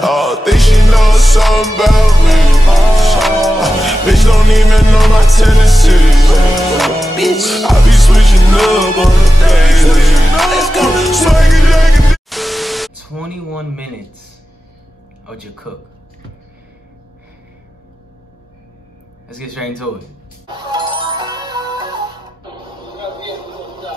Oh, think she knows something about me. Bitch don't even know my tendencies. Bitch, I be switching up on the daily. Let's go. Swagger jacket. 21 minutes of your cook. Let's get straight into it.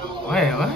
Wait, what?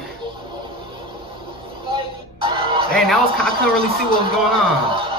Hey, that was I couldn't really see what was going on.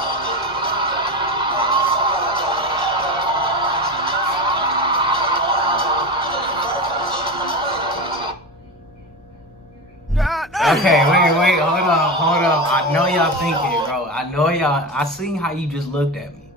Okay, wait, wait, hold up, hold up. I know y'all thinking, bro. I know y'all. I seen how you just looked at me.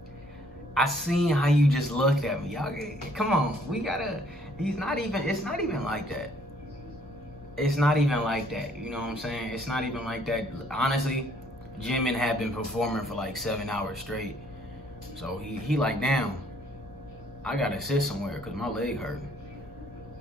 I seen how you just looked at me. Y'all, come on. We gotta. He's not even. It's not even like that. It's not even like that. You know what I'm saying? It's not even like that. Honestly, Jimin had been performing for like seven hours straight. So he he like, damn. I gotta sit somewhere because my leg hurt.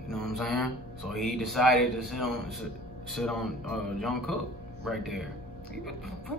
You know what I'm saying? So he decided to sit on. Sit, sit on uh, Jungkook right there.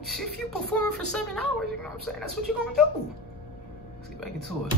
If you performing for seven hours, you know what I'm saying? That's what you're gonna do. Let's get back into it.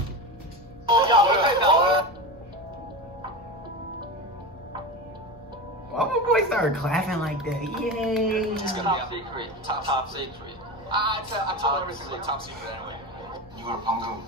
boy started clapping like that? Yay! Top secret. Top, top secret. I, I, tell, I told everything top secret anyway. 이걸 방금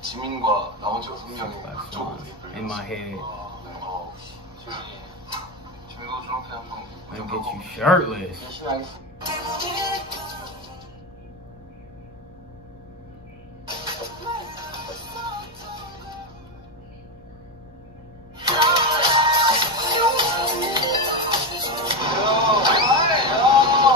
지민과 나 혼자 여섯 명이 그쪽 In my head. 어, 지민도 저렇게 한번 Let me get you shirtless. 열심히 하겠습니다.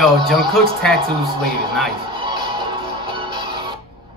Yo, Jungkook's tattoo sleeve is nice.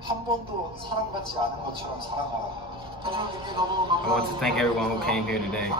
한 번도 사랑받지 않은 것처럼 살아가라. I want to thank everyone who came here today.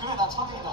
그래 나 첫이다.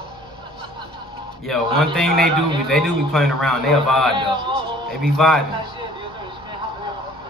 Yo, one thing they do, they do be playing around. They a vibe though. They be vibing. 날씨에 리허설 열심히 하고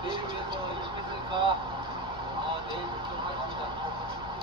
내일 위해서 열심히 했으니까 아, 내일 좀 하겠습니다.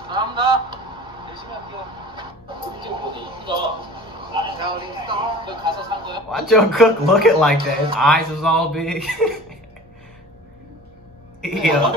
감사합니다. Why Jungkook look it like that? His eyes is all big. yeah.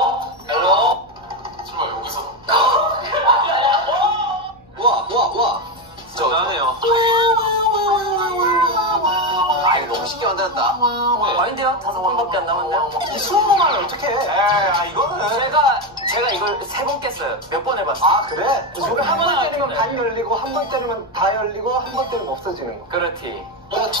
쉽게 만들었다. 아닌데요? 다섯 번밖에 안 남았네요. 이 수업만 하면 어떡해? 아 이거는. 제가, 제가 이걸 세 번 깼어요. 몇 번 해봤어요. 아 그래? 저거 한번 때리면 네. 반 열리고 한 번 때리면 다 열리고 한 번 때리면 없어지는 거. 그렇지. Moves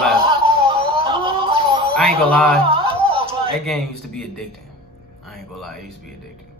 left. I ain't gonna lie. That game used to be addicting. I ain't gonna lie. It used to be addicting.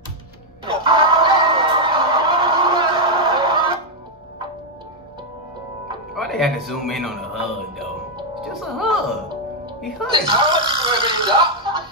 Why they had to zoom in on the hug though? It's just a hug. He hugged.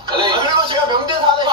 그리고 제가 명대사네.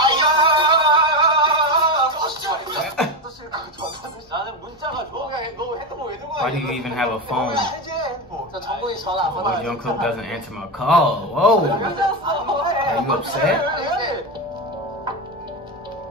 나는 문자가 좋아. 너 핸드폰 왜 들고 Why do you even have a phone? 해제 핸드폰. 저 정국이 전화 안 Why Jungkook doesn't answer my call? Whoa. Are you upset?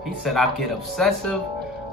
He said I get obsessive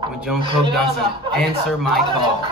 when Jungkook doesn't answer my call.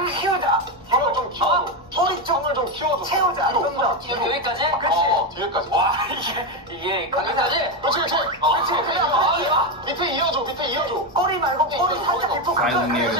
허리 쪽을 좀 키워줘. 채우자. 여기까지? 그렇지. 어. 뒤에까지. 와 이게 이게 거기까지? 그렇지, 그렇지. 어. 그렇지. 그냥 아, 밑에 이어줘, 밑에 이어줘. 꼬리 말고 꼬리 살짝 밑으로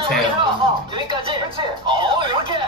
tail. 여기까지? 그렇지. 어 이렇게.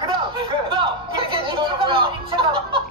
그다음 그 그다음 세계 지도야 뭐야?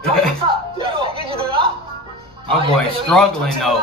정사. 세계 지도야? My boy is struggling though.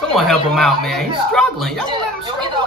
Someone help him out, man. He's struggling. Y'all let him struggle.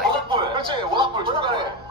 그렇지. 워낙불 중간에.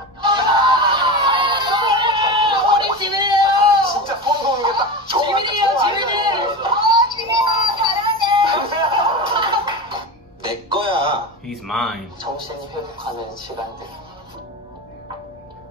정신이 회복하는 시간들.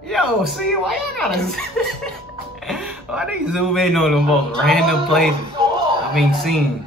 Yo, see, why y'all gotta why they zoom in on the most random places? I mean, scenes.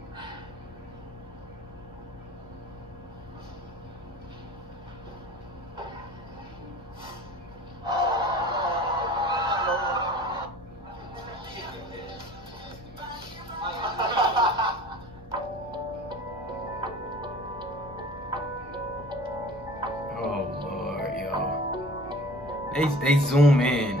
They they zoom in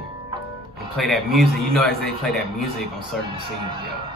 and play that music. You know, as they play that music on certain scenes, yo.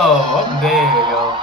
Oh, I'm yo.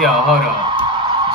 Yo, hold on.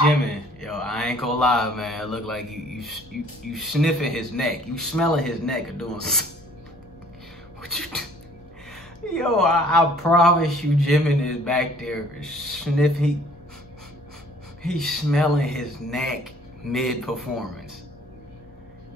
Jimmy, yo, I ain't gonna lie, man. It look like you you you, you sniffing his neck. You smelling his neck or doing what you do? Yo, I, I promise you Jimmy is back there sniff he he's smelling his neck mid performance.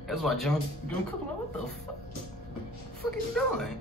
That's why John Jungkook like, what the fuck? What the fuck is he doing?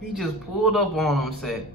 He just pulled up on him said,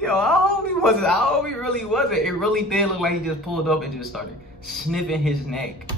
Yo, I hope he wasn't. I hope he really wasn't. It really did look like he just pulled up and just started sniffing his neck.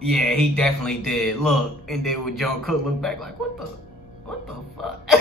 Yeah, he definitely did. Look, and then when Jungkook looked back, like, what the, what the fuck?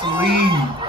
Sleep.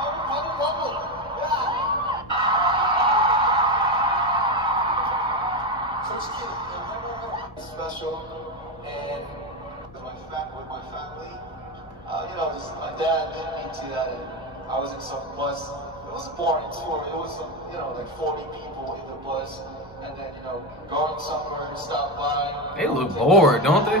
Bus. It was boring too. It was some, you know like 40 people in the bus, and then you know going somewhere to stop by. They look bored, don't they?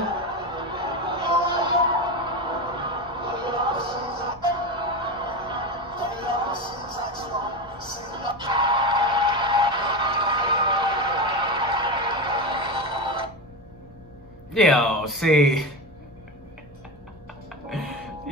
Yo, see.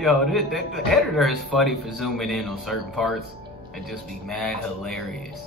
Yo, the, the editor is funny for zooming in on certain parts. It just be mad hilarious.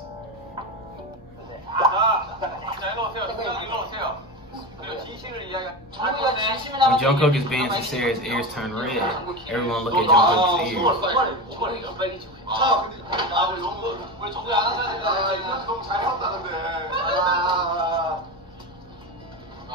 When Jungkook is being sincere, his ears turn red. Everyone look at Jungkook's ears.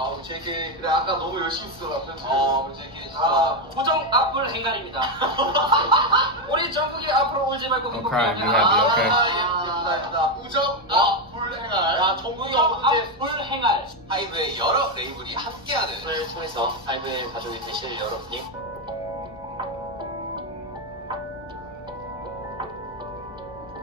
아, 되게 그래 아까 너무 열심히 쓰더라 편집. 어, 되게 아, 고정 악플 행갈입니다. 우리 정국이 앞으로 울지 말고 행복해. 오케이 아, 우정 어? 악불 행할 아, 정국이 악불 행할 하이브의 여러 레이블이 함께하는 저를 통해서 하이브의 가족이 되실 여러분이.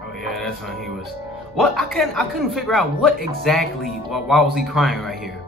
Oh, yeah, that's when he was. What I couldn't I couldn't figure out what exactly why, why was he crying right here.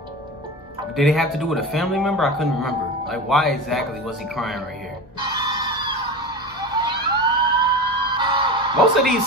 Did it have to do with a family member? I couldn't remember. Like why exactly was he crying right here? Most of these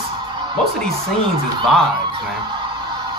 most of these scenes is vibes, man.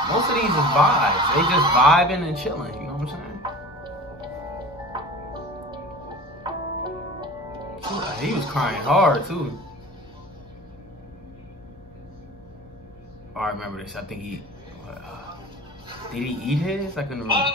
Most of these is vibes. They just vibing and chilling. You know what I'm saying? He was crying hard too. Oh, I remember this. I think he. Uh, did he eat his? I couldn't remember.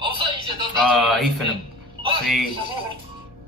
Uh, he finna see.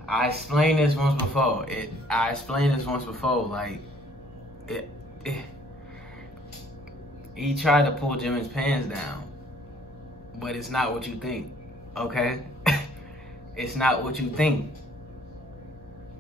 I explained this once before. It. I explained this once before. Like, it. it he tried to pull Jimmy's pants down, but it's not what you think. Okay, it's not what you think.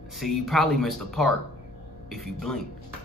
See, you probably missed a part if you blinked.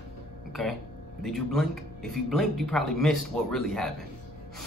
Okay, did you blink? If you blinked, you probably missed what really happened.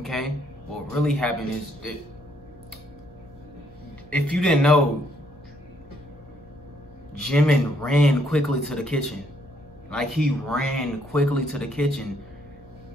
Okay, what really happened is that if you didn't know, Jimin ran quickly to the kitchen. Like he ran quickly to the kitchen.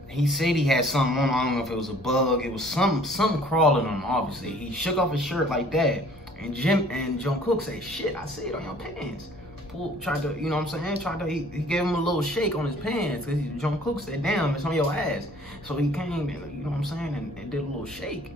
He said he had something on. I don't know if it was a bug. It was some something crawling on him. Obviously, he shook off his shirt like that. And Jim and Jungkook said, "Shit, I see it on your pants." Pull, tried to, you know what I'm saying? Tried to, he, he gave him a little shake on his pants because Jungkook said, "Damn, it's on your ass." So he came and, you know what I'm saying, and, and did a little shake.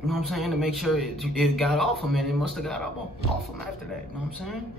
You know what I'm saying? To make sure it, it got off him, and it must have got off, off him after that. You know what I'm saying?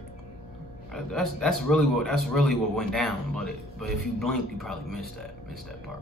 That's that's really what that's really what went down. But it, but if you blinked, you probably missed that missed that part.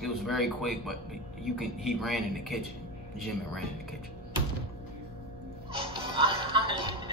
It was very quick, but you can he ran in the kitchen. Jimmy ran in the kitchen.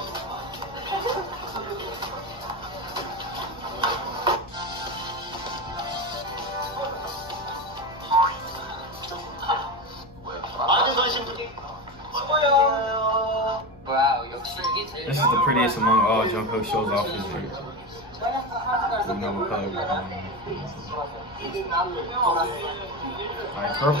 Alright, purple.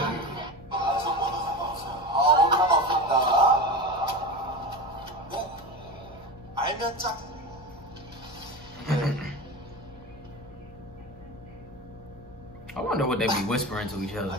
아, 오늘 한번 없습니다. 네. 알면 짝. I wonder what they be whispering to each 아, other.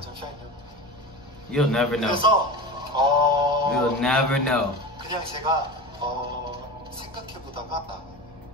You'll never know. 그래서 어 You'll never know. 그냥 제가 어 생각해 보다가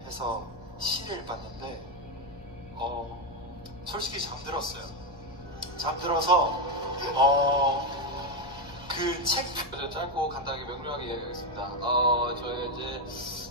해서 시를 봤는데 어 솔직히 잠들었어요. 잠들어서 어 그책 저 짧고 간단하게 명료하게 이야기하겠습니다. 어, 저의 이제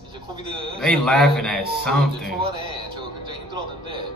이제 코비드 They laughing at something. 초반에 저 굉장히 힘들었는데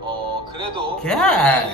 어 그래도 God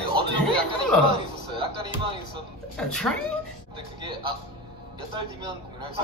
그 어느 정도 약간의. 희망이 있었어요. 약간의 희망이 있었는데 A train? 그게 아 몇 달 뒤면 공연할 수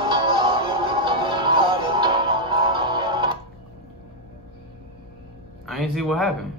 I didn't see what happened.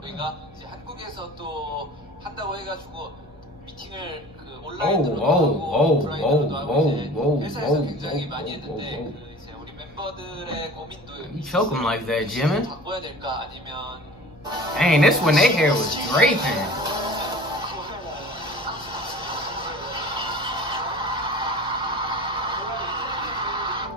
저희가 이제 한국에서 또 한다고 해가지고 미팅을 그 오, 온라인으로도 오, 하고 오, 오프라인으로도 오, 하고 이제 오, 회사에서 오, 굉장히 오, 많이 오, 했는데 오, 오. 그 이제 우리 멤버들의 고민도 You choke him like that, Jimin. 바꿔야 될까 아니면 Dang, this when their hair was draping.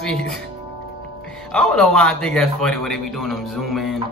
See, I don't know why I think that's funny when they be doing them zoom in,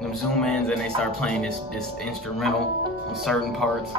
them zoom ins and they start playing this, this instrumental on certain parts.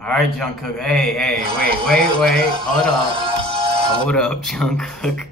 Alright, Jungkook. Hey, hey, wait, wait, wait. Hold up. Hold up, Jungkook.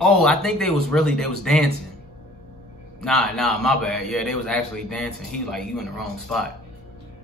Oh, I think they was really, they was dancing. Nah, nah, my bad. Yeah, they was actually dancing. He like, you in the wrong spot.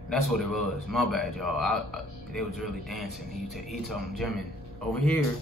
That's what it was. My bad, y'all. they was really dancing. He, he told him, Jimin, over here.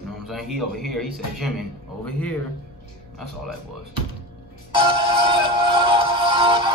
You know what I'm saying? He over here. He said Jimin over here. That's all that was.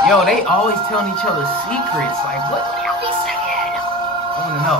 Yo, they always telling each other secrets. Like, what do y'all be saying? I wanna know.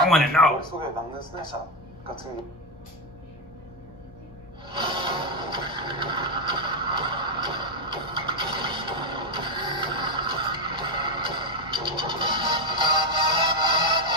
I wanna know.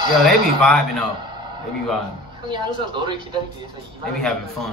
Yo, they be vibing though. They be vibing. 형이 항상 너를 기다리기 위해서 이 They be having fun.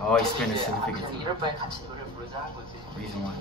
Always spending significant 그냥 time. 이럴 바에 같이 노래 부르자 한 거지. Reason why.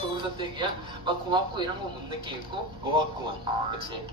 좋은 선택이야? 막 고맙고 이런 거 못 느끼겠고? 고맙구만. 그치?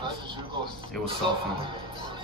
아주 즐거웠어. It was so fun.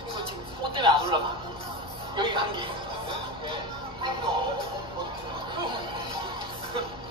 이거 지금 손 때문에 안 올라가. 여기 감기.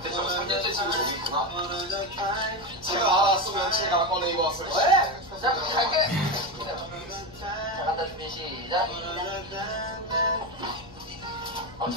근데 저 3년째 지금 저기 있구나. 제가 알았으면 제가 꺼내 입었을 왜? 자, 갈게. 자, 간다 준비 시작.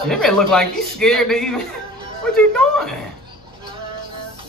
Jimmy look like he's scared to even. What you doing?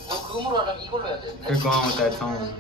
너 그음으로 하려면 이걸로 해야 되는데. They're going with that tone.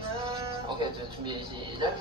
오케이, 자, 준비 시작.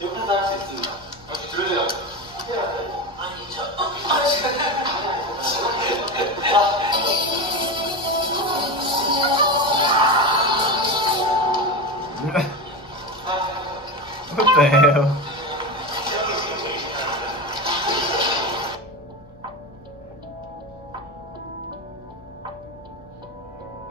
옆에서 할수 있습니다. 여기 들으세요. What the hell?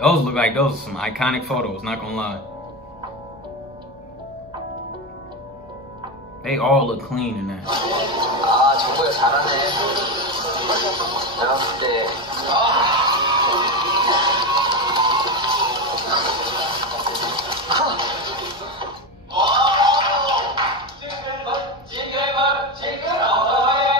Those look like those are some iconic photos, not gonna lie. They all look clean in that.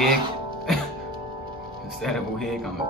Wig? Is that a wig? I'm.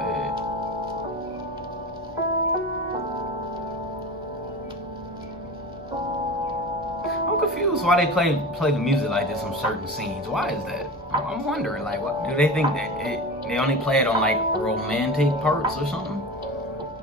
I'm confused why they play play the music like this on certain scenes. Why is that? I'm I'm wondering, like, what do they think that it, they only play it on like romantic parts or something?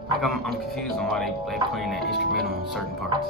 Like, I'm I'm confused on why they they playing that instrumental on certain parts.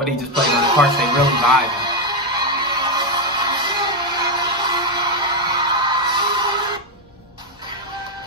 Or they just play on the parts they really vibing.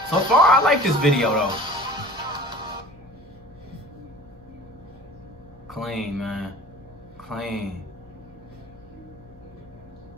So far, I like this video though. Clean, man. Clean.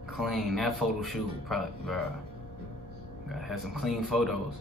Clean. That photo shoot, probably, bro. Gotta have some clean photos.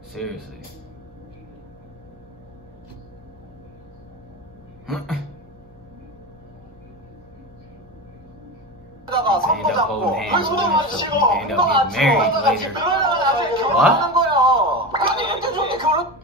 Seriously. 다가 They end 손도 up 잡고 holding 한 hands 손도 and 맞추고 stuff. They end 이거 up getting married 맞추고 같이 later. 결혼하면 아직 What? 결혼하는 거야 아니 애들 좋게 결혼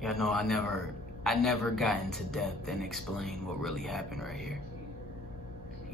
Yeah, no, I never, I never got into depth and explained what really happened right here.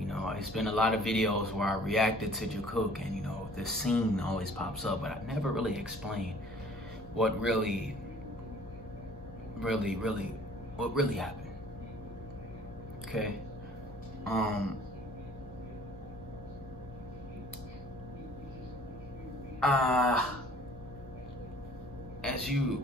You know, it's been a lot of videos where I reacted to Jikook and, you know, this scene always pops up, but I never really explained what really, really, really, what really happened. Okay? Um, uh, as you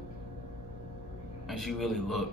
as you really look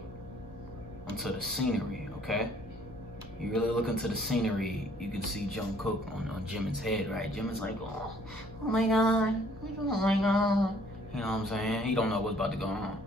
into the scenery, okay? You really look into the scenery, you can see Jungkook on, on Jimin's head, right? Jimin's like, oh, oh my god, oh my god. You know what I'm saying? He don't know what's about to go on.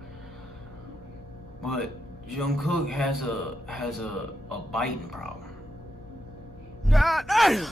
But Jungkook has a has a, a biting problem. God damn!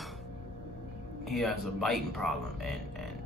He has a biting problem and and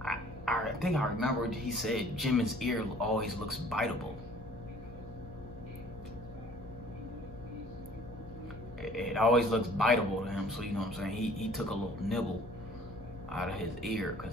I I think I remember he said Jimin's ear always looks biteable. It, always looks biteable to him, so you know what I'm saying. He he took a little nibble out of his ear because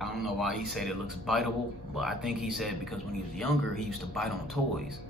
I don't know why he said it looks biteable, but I think he said because when he was younger he used to bite on toys.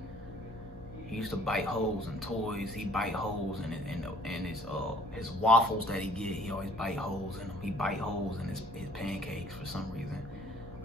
He used to bite holes in toys. He bite holes in in, in his uh his waffles that he get. He always bite holes in them. He bite holes in his, his pancakes for some reason.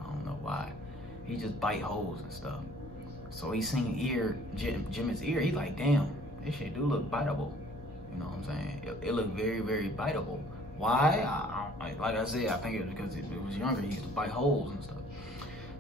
I don't know why. He just bite holes and stuff. So he seen ear Jim, Jimmy's ear. He like, damn, this shit do look biteable. You know what I'm saying? It, it looked very very biteable. Why? I, I, like I said, I think it was because it, it was younger. He used to bite holes and stuff.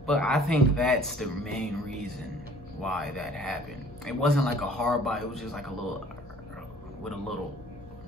But I think that's the main reason why that happened. It wasn't like a hard bite. It was just like a little, with a little,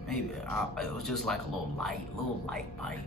maybe uh, it was just like a little light, little light bite.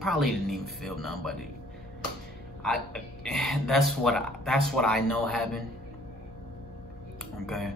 Probably didn't even feel nothing, but it, I. That's what I. That's what I know happened. Okay,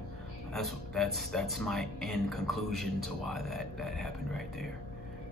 that's that's that's my end conclusion to why that that happened right there.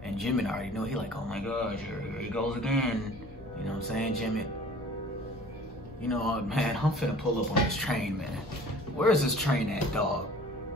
And Jimmy already knew. He like, oh my gosh, here, here he goes again. You know what I'm saying, Jimmy? You know, man, I'm finna pull up on this train, man. Where is this train at, dog?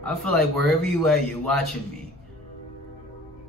I feel like wherever you at, you're watching me.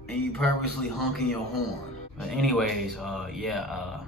And you purposely honking your horn. But anyways, uh, yeah, uh,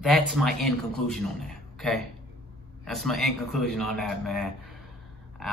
that's my end conclusion on that, okay? That's my end conclusion on that, man.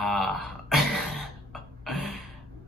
Uh,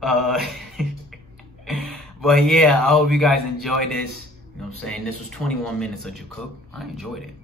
uh, but yeah, I hope you guys enjoyed this. You know what I'm saying? This was 21 minutes of Jikook. I enjoyed it.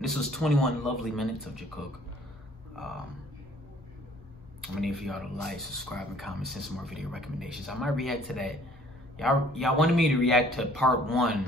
This was 21 lovely minutes of Jikook. Um, gonna need for y'all to like, subscribe, and comment, send some more video recommendations. I might react to that. Y'all, y'all wanted me to react to part one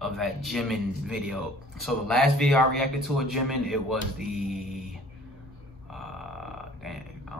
of that Jimin video. So the last video I reacted to a Jimin, it was the,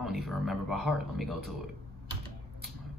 I don't even remember by heart. Let me go to it.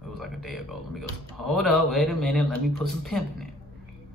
It was like a day ago. Let me go. To, hold up, wait a minute. Let me put some pimp in it.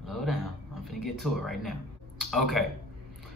Slow down. I'm finna get to it right now. Okay.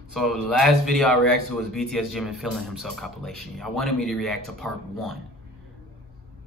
So the last video I reacted to was BTS Jimin feeling himself compilation. Y'all wanted me to react to part one.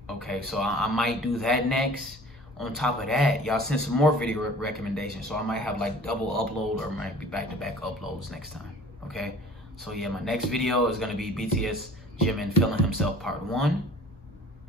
Okay, so I, I, might do that next. On top of that, y'all sent some more video re recommendations. So I might have like double upload or might be back-to-back -back uploads next time. Okay. So yeah, my next video is gonna be BTS Jimin feeling himself part one.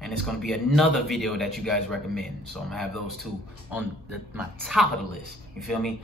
And it's gonna be another video that you guys recommend. So I'm gonna have those two on the, my top of the list. You feel me?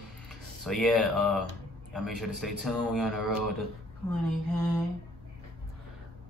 So yeah, uh, Y'all make sure to stay tuned. We on the road to 20K.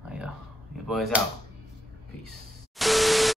Oh, yeah. Your boys out. Peace.